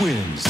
Wins.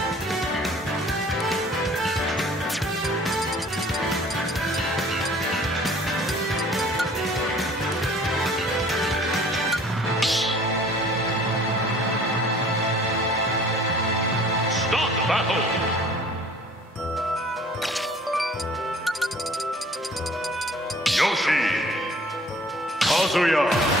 Kazuya!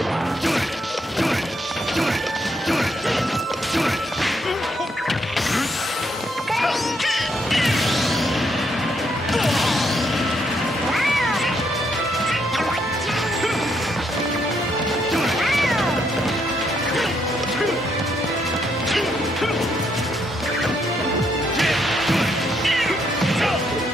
Kazuya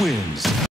Wins.